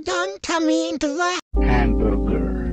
don't come into the hamburger.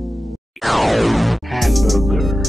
Hamburger.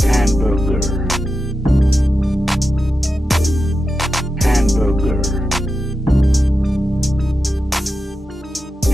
Hamburger. Hamburger.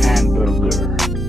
Hamburger.